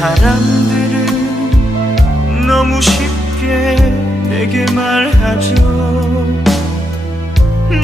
사람들은 너무 쉽게 내게 말하죠.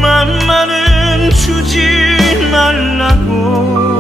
맘만은 주지 말라고.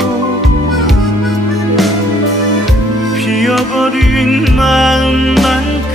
비어버린 마음만큼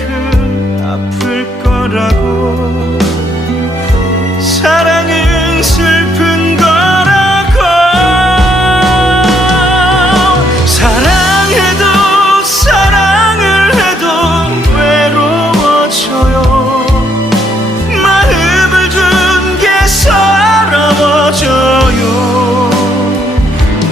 아플 거라고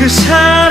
그 사람